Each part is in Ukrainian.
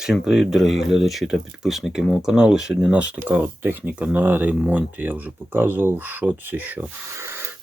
Всім привіт, дорогі глядачі та підписники мого каналу. Сьогодні у нас така от техніка на ремонті. Я вже показував, що це що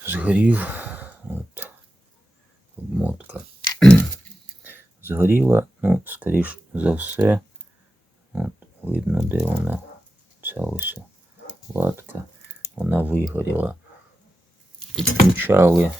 згорів. От. Обмотка. Згоріла, ну, скоріш за все. От, видно, де вона. Ця ось латка. Вона вигоріла. Підключали.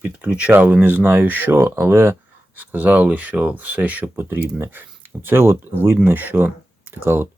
Підключали не знаю що, але сказали, що все, що потрібне. Оце от видно, що така от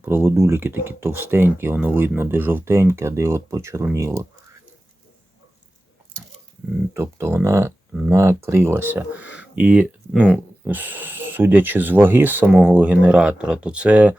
проводуліки такі товстенькі, воно видно, де жовтеньке, а де от почорніло. Тобто вона накрилася. І, ну, судячи з ваги самого генератора, то це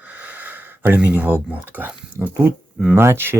алюмінієва обмотка. Ну, тут, наче,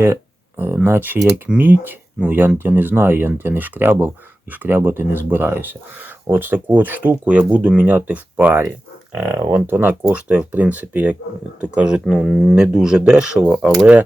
е, наче як мідь, ну я, я не знаю, я, я не шкрябав і шкрябати не збираюся. От таку от штуку я буду міняти в парі. Е, От вона коштує, в принципі, як то кажуть, ну, не дуже дешево, але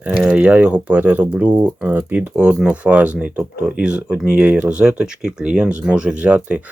е, я його перероблю е, під однофазний. Тобто із однієї розеточки клієнт зможе взяти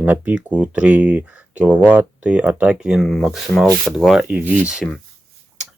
на піку 3 кВт, а так він максималка 2,8.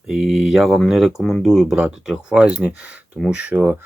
І я вам не рекомендую брати трьохфазні, тому що,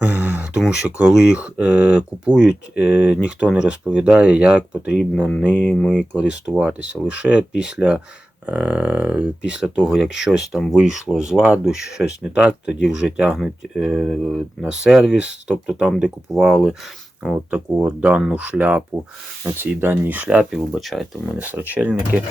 тому що коли їх е, купують, е, ніхто не розповідає, як потрібно ними користуватися. Лише після, е, після того, як щось там вийшло з ладу, щось не так, тоді вже тягнуть е, на сервіс, тобто там, де купували. От таку от дану шляпу. На цій даній шляпі, вибачайте, у мене срачельники.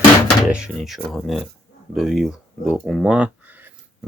Я ще нічого не довів до ума.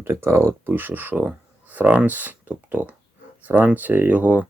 Така от пише, що Франц, тобто Франція його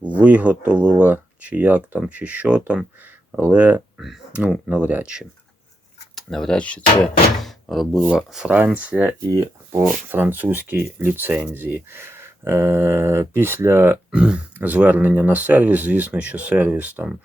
виготовила, чи як там, чи що там, але ну, навряд чи. Навряд чи це робила Франція і по французькій ліцензії. Е, після звернення на сервіс, звісно, що сервіс там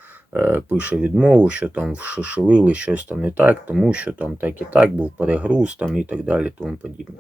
пише відмову, що там вшишелили щось там не так, тому що там так і так був перегруз там і так далі, тому подібне.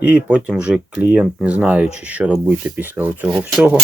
І потім вже клієнт, не знаючи, що робити після цього всього,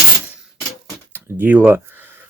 діла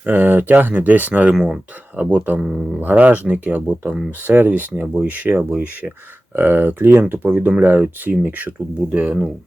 е, тягне десь на ремонт. Або там гаражники, або там сервісні, або іще, або іще. Е, клієнту повідомляють цінник, що тут буде ну,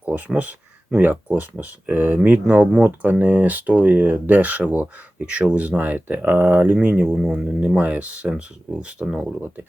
космос. Ну, як космос. Е, Мідна обмотка не стоїть дешево, якщо ви знаєте, а алюмінієву ну, не- немає сенсу встановлювати.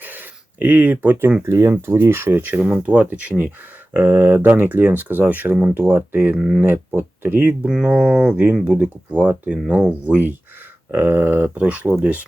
І потім клієнт вирішує, чи ремонтувати, чи ні. Е, Даний клієнт сказав, що ремонтувати не потрібно, він буде купувати новий. Е, Пройшло десь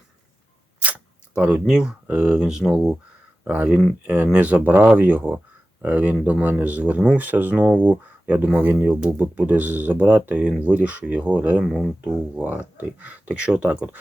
пару днів, він знову він не забрав його. Він до мене звернувся знову. Я думав, він його буде забрати, він вирішив його ремонтувати. Так що так от.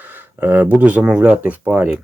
Е, Буду замовляти в парі.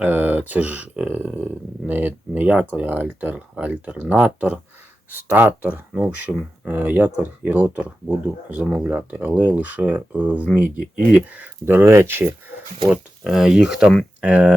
Е, Це ж е, не, не якор, а альтер, альтернатор, статор. Ну, в общем, якор і ротор буду замовляти, але лише в міді. І, до речі, от їх там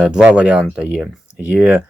два варіанти є. Є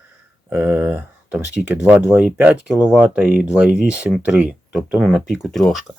там скільки 2, 2,5 кВт і 2,8 3. Тобто ну, на піку трошка.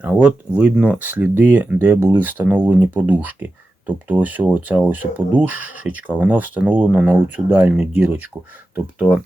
А от видно сліди, де були встановлені подушки. Тобто ось ця ось подушечка, вона встановлена на оцю дальню дірочку. Тобто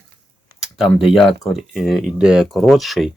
там, де якорь е, іде коротший,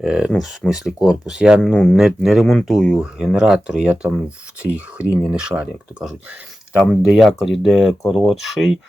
е, ну, в смислі корпус, я ну, не, не ремонтую генератор, я там в цій хріні не шарю, як то кажуть. Там, де якорь іде коротший,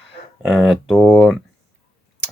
е, то е,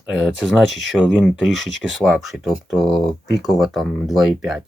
це значить, що він трішечки слабший, тобто пікова там 2,5.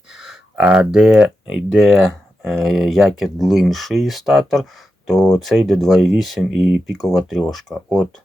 А де йде е, якір длинший статор, то це йде 2,8 і пікова трьошка. От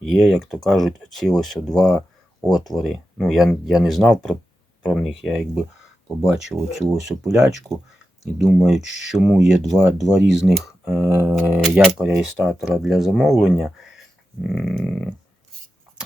є, як то кажуть, оці ось два отвори. Ну, я, я не знав про, про них, я якби побачив оцю ось опилячку і думаю, чому є два, два різних е, якоря і статора для замовлення.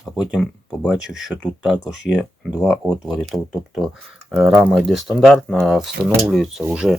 А потім побачив, що тут також є два отвори. Тобто е, рама йде стандартна, а встановлюється вже.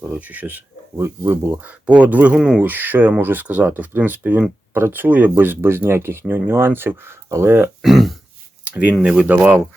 Коротше, щось вибуло. По двигуну, що я можу сказати? В принципі, він працює без, без ніяких ню- нюансів, але він не видавав,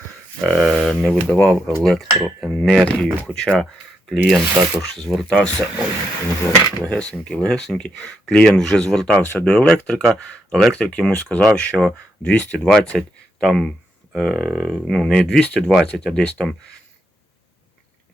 е, не видавав електроенергію. Хоча клієнт також звертався. Ой, легесенький, легесенький. Клієнт вже звертався до електрика. Електрик йому сказав, що 220 там, е, ну не 220, а десь там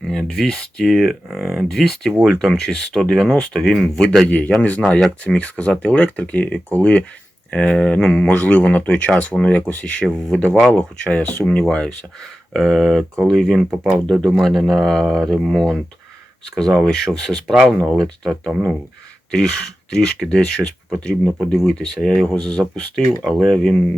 е, 200, е, 200 вольт там, чи 190 він видає. Я не знаю, як це міг сказати електрик, коли, е, ну, можливо, на той час воно якось іще видавало, хоча я сумніваюся. Е, Коли він попав до, мене на ремонт, сказали, що все справно, але там, ну, тріш, трішки десь щось потрібно подивитися. Я його запустив, але він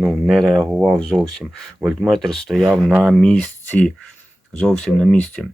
ну, не реагував зовсім. Вольтметр стояв на місці. Зовсім на місці.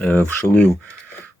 Е, вшилив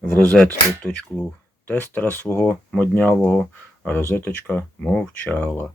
в розетку тестера свого моднявого, а розеточка мовчала.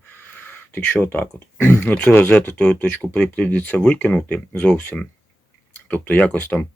Так що отак от. Оцю розету точку прийдеться викинути зовсім. Тобто якось там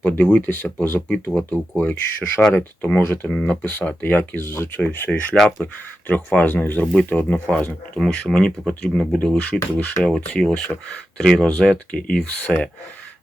подивитися, позапитувати у кого. Якщо шарите, то можете написати, як із цієї всієї шляпи трьохфазної зробити однофазну. Тому що мені потрібно буде лишити лише оці ось три розетки і все.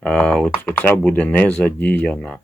А от, оця буде не задіяна.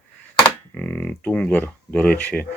Тумблер, до речі,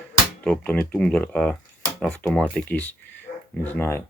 тобто не тумблер, а автомат якийсь, не знаю.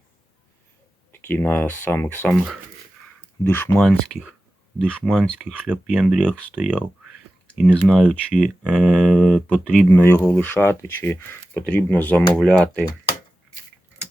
Такий на самих самих дешманських, дешманських шляпендріях стояв. І не знаю, чи е, потрібно його лишати, чи потрібно замовляти,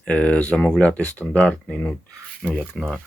е, замовляти стандартний, ну, ну як на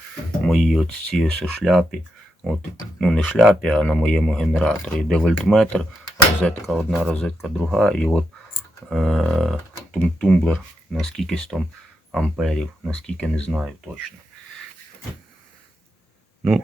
моїй от цій шляпі. От, ну не шляпі, а на моєму генераторі. Йде вольтметр, розетка одна, розетка друга, і от е, тум, тумблер на скількись там амперів, наскільки не знаю точно. Ну,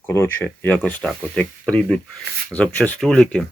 коротше, якось так. От як прийдуть запчастюліки,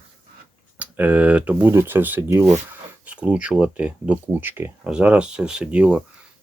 е, то буду це все діло скручувати до кучки. А зараз це все діло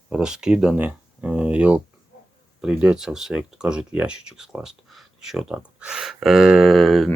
розкидане. Е, його прийдеться все, як то кажуть, в ящичок скласти. Що так. Е,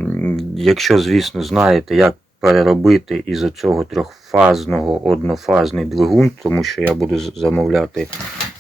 якщо, звісно, знаєте, як переробити із цього трьохфазного однофазний двигун, тому що я буду замовляти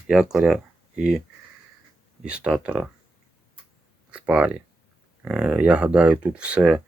якоря і, і статора в парі. Е, я гадаю, тут все,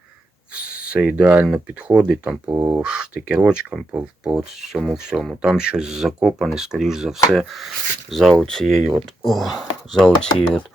все ідеально підходить там по штикерочкам, по, по цьому всьому. Там щось закопане, скоріш за все, за оцією от, о, за оцією от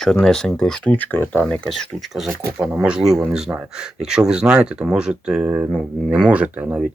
чорнесенькою штучкою, там якась штучка закопана, можливо, не знаю. Якщо ви знаєте, то можете, ну не можете, навіть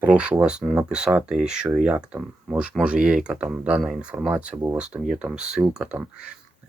прошу вас написати, що як там, може, може є яка там дана інформація, бо у вас там є там ссылка там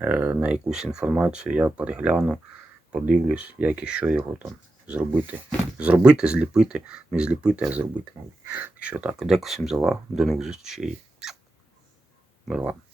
е, на якусь інформацію, я перегляну, подивлюсь, як і що його там зробити. Зробити, зліпити, не зліпити, а зробити. Так так, дякую всім за увагу. До нових зустрічей. Мир вам.